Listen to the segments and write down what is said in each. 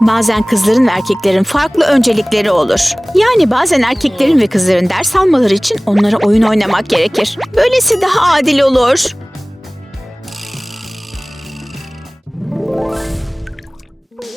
Bazen kızların ve erkeklerin farklı öncelikleri olur. Yani bazen erkeklerin ve kızların ders almaları için onlara oyun oynamak gerekir. Böylesi daha adil olur.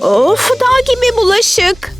Of dağ gibi bulaşık.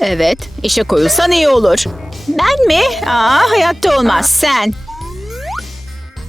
Evet, işe koyulsan iyi olur. Ben mi? Aa, hayatta olmaz. Sen.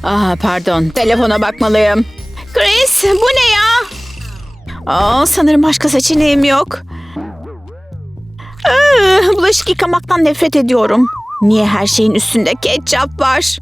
Aa, pardon. Telefona bakmalıyım. Chris, bu ne ya? Aa, sanırım başka seçeneğim yok. Iı, bulaşık yıkamaktan nefret ediyorum. Niye her şeyin üstünde ketçap var?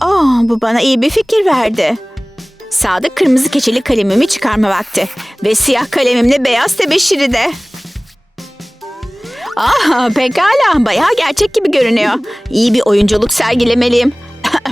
Aa, bu bana iyi bir fikir verdi. Sağda kırmızı keçeli kalemimi çıkarma vakti. Ve siyah kalemimle beyaz tebeşiri de. Ah pekala bayağı gerçek gibi görünüyor. İyi bir oyunculuk sergilemeliyim.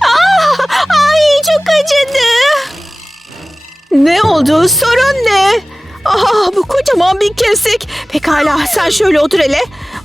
ah, ay çok acıdı. Ne oldu sorun ne? Ah bu kocaman bir kesik. Pekala sen şöyle otur hele.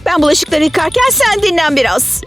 Ben bulaşıkları yıkarken sen dinlen biraz.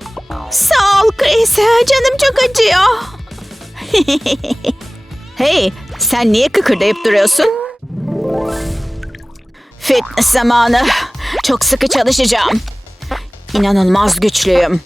Sağ ol Chris. Canım çok acıyor. hey sen niye kıkırdayıp duruyorsun? Fitness zamanı. Çok sıkı çalışacağım. İnanılmaz güçlüyüm.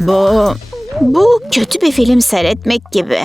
Bu... Bu kötü bir film seyretmek gibi.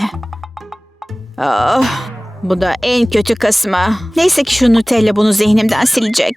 Ah, bu da en kötü kısmı. Neyse ki şu Nutella bunu zihnimden silecek.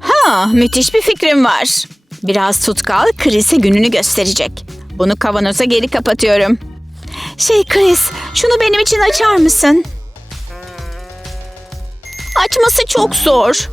Ha, müthiş bir fikrim var. Biraz tutkal Chris'e gününü gösterecek. Bunu kavanoza geri kapatıyorum. Şey Chris, şunu benim için açar mısın? Açması çok zor.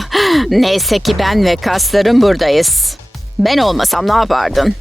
Neyse ki ben ve kaslarım buradayız. Ben olmasam ne yapardın?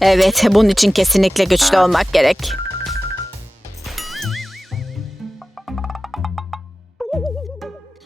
Evet, bunun için kesinlikle güçlü olmak gerek.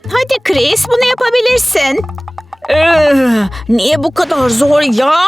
Hadi Chris, bunu yapabilirsin. Ee, niye bu kadar zor ya?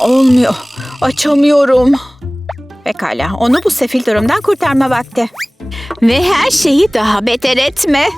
Olmuyor. Açamıyorum. Pekala, onu bu sefil durumdan kurtarma vakti. Ve her şeyi daha beter etme.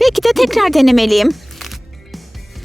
Belki de tekrar denemeliyim.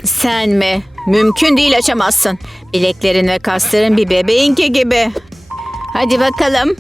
Sen mi? Mümkün değil açamazsın. Bileklerin ve kasların bir bebeğinki gibi. Hadi bakalım.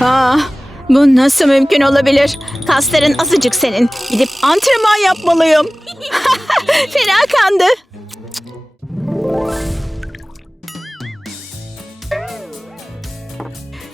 Ah, bu nasıl mümkün olabilir? Kasların azıcık senin. Gidip antrenman yapmalıyım. Fena kandı.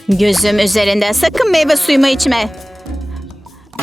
Gözüm üzerinde sakın meyve suyumu içme.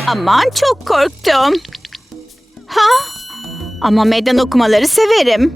Aman çok korktum. Ha? Ama meydan okumaları severim.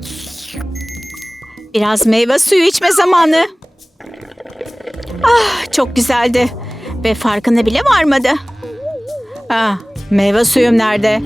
Biraz meyve suyu içme zamanı. Ah çok güzeldi. Ve farkına bile varmadı. Ah, meyve suyum nerede?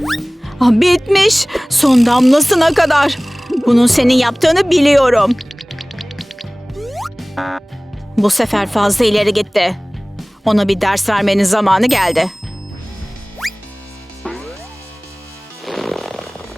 Ah, bitmiş. Son damlasına kadar. Bunun senin yaptığını biliyorum. Bu sefer fazla ileri gitti. Ona bir ders vermenin zamanı geldi.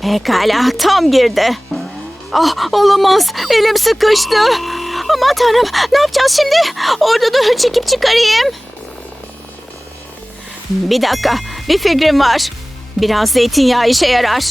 Pekala, tam girdi. Ah, olamaz. Elim sıkıştı. Aman tanrım, ne yapacağız şimdi? Orada dur, çekip çıkarayım. Bir dakika, bir fikrim var. Biraz zeytinyağı işe yarar.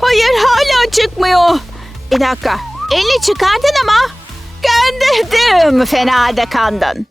Hayır, hala çıkmıyor. Bir dakika, elini çıkardın ama. Gönderdim, fena da kandın.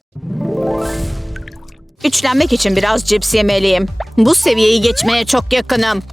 Güçlenmek için biraz cips yemeliyim. Bu seviyeyi geçmeye çok yakınım.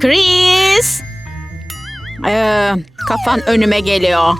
Chris. Ee, kafan önüme geliyor.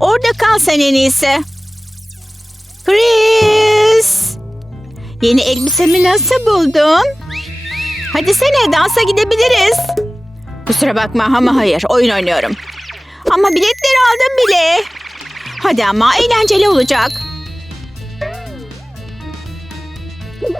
Orada kal sen en iyisi. Chris. Yeni elbisemi nasıl buldun? Hadi sene dansa gidebiliriz. Kusura bakma ama hayır oyun oynuyorum. Ama biletleri aldım bile. Hadi ama eğlenceli olacak.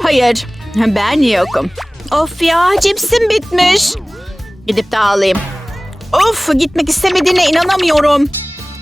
Hayır ben yokum. Of ya cipsim bitmiş. Gidip de alayım. Of gitmek istemediğine inanamıyorum.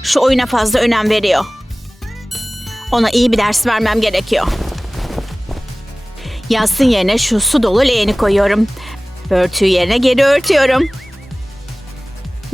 Şu oyuna fazla önem veriyor. Ona iyi bir ders vermem gerekiyor. Yastığın yerine şu su dolu leğeni koyuyorum. Örtüyü yerine geri örtüyorum.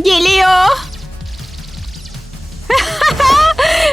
Geliyor.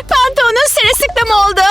Pantolonun sırılsıklam oldu.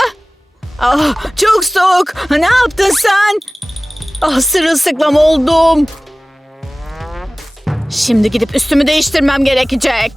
Ah, çok soğuk. Ne yaptın sen? Ah, sırılsıklam oldum. Şimdi gidip üstümü değiştirmem gerekecek.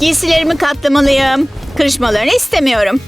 Giysilerimi katlamalıyım. Kırışmalarını istemiyorum.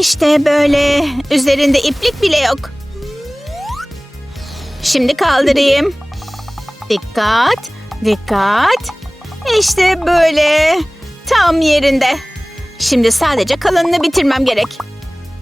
İşte böyle. Üzerinde iplik bile yok. Şimdi kaldırayım. Dikkat, dikkat. İşte böyle. Tam yerinde. Şimdi sadece kalanını bitirmem gerek.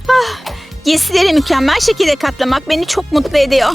Ah, giysileri mükemmel şekilde katlamak beni çok mutlu ediyor.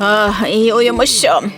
Ah, iyi uyumuşum.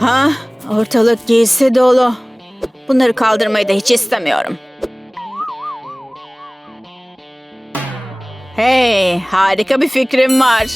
Ha, ortalık giysi dolu. Bunları kaldırmayı da hiç istemiyorum. Hey, harika bir fikrim var.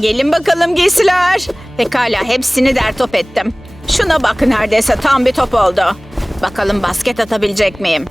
Gelin bakalım giysiler. Pekala, hepsini der top ettim. Şuna bak neredeyse tam bir top oldu. Bakalım basket atabilecek miyim?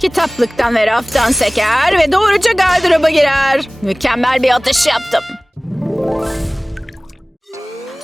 Kitaplıktan ve raftan seker ve doğruca gardıroba girer. Mükemmel bir atış yaptım.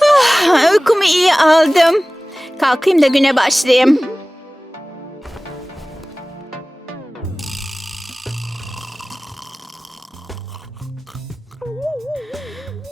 Ah, uykumu iyi aldım. Kalkayım da güne başlayayım.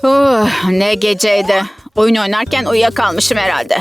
Oh, ne geceydi. Oyun oynarken uyuyakalmışım herhalde.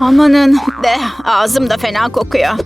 Amanın de ağzım da fena kokuyor.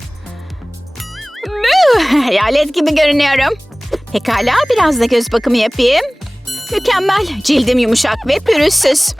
Hayalet gibi görünüyorum. Pekala biraz da göz bakımı yapayım. Mükemmel. Cildim yumuşak ve pürüzsüz.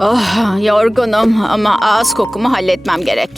Oh, yorgunum ama ağız kokumu halletmem gerek.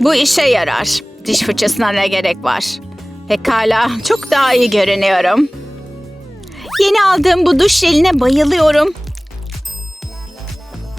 Bu işe yarar. Diş fırçasına ne gerek var? Pekala, çok daha iyi görünüyorum. Yeni aldığım bu duş jeline bayılıyorum.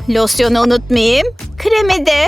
Losyonu unutmayayım. Kremi de.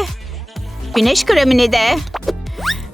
Güneş kremini de.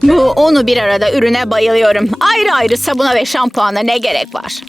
Bu onu bir arada ürüne bayılıyorum. Ayrı ayrı sabuna ve şampuana ne gerek var?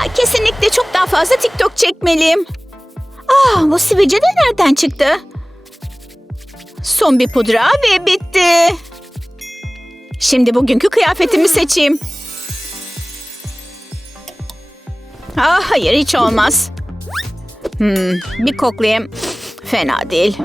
Ay, kesinlikle çok daha fazla TikTok çekmeliyim. Ah, bu sivilce de nereden çıktı? Son bir pudra ve bitti. Şimdi bugünkü kıyafetimi seçeyim. Ah hayır hiç olmaz. Hmm, bir koklayayım. Fena değil.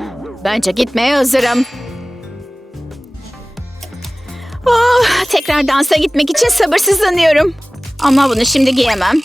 Bence gitmeye hazırım. Oh, tekrar dansa gitmek için sabırsızlanıyorum. Ama bunu şimdi giyemem.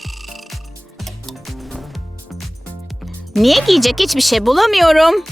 Niye giyecek hiçbir şey bulamıyorum?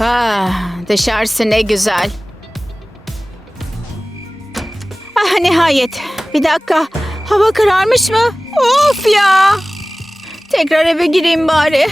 Ah, dışarısı ne güzel. Ah, nihayet. Bir dakika. Hava kararmış mı? Of ya. Tekrar eve gireyim bari.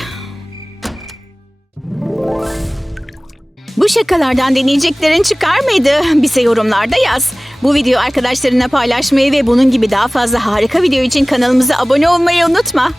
Şakalardan deneyeceklerin çıkar mıydı? Bize yorumlarda yaz. Bu videoyu arkadaşlarına paylaşmayı ve bunun gibi daha fazla harika video için kanalımıza abone olmayı unutma.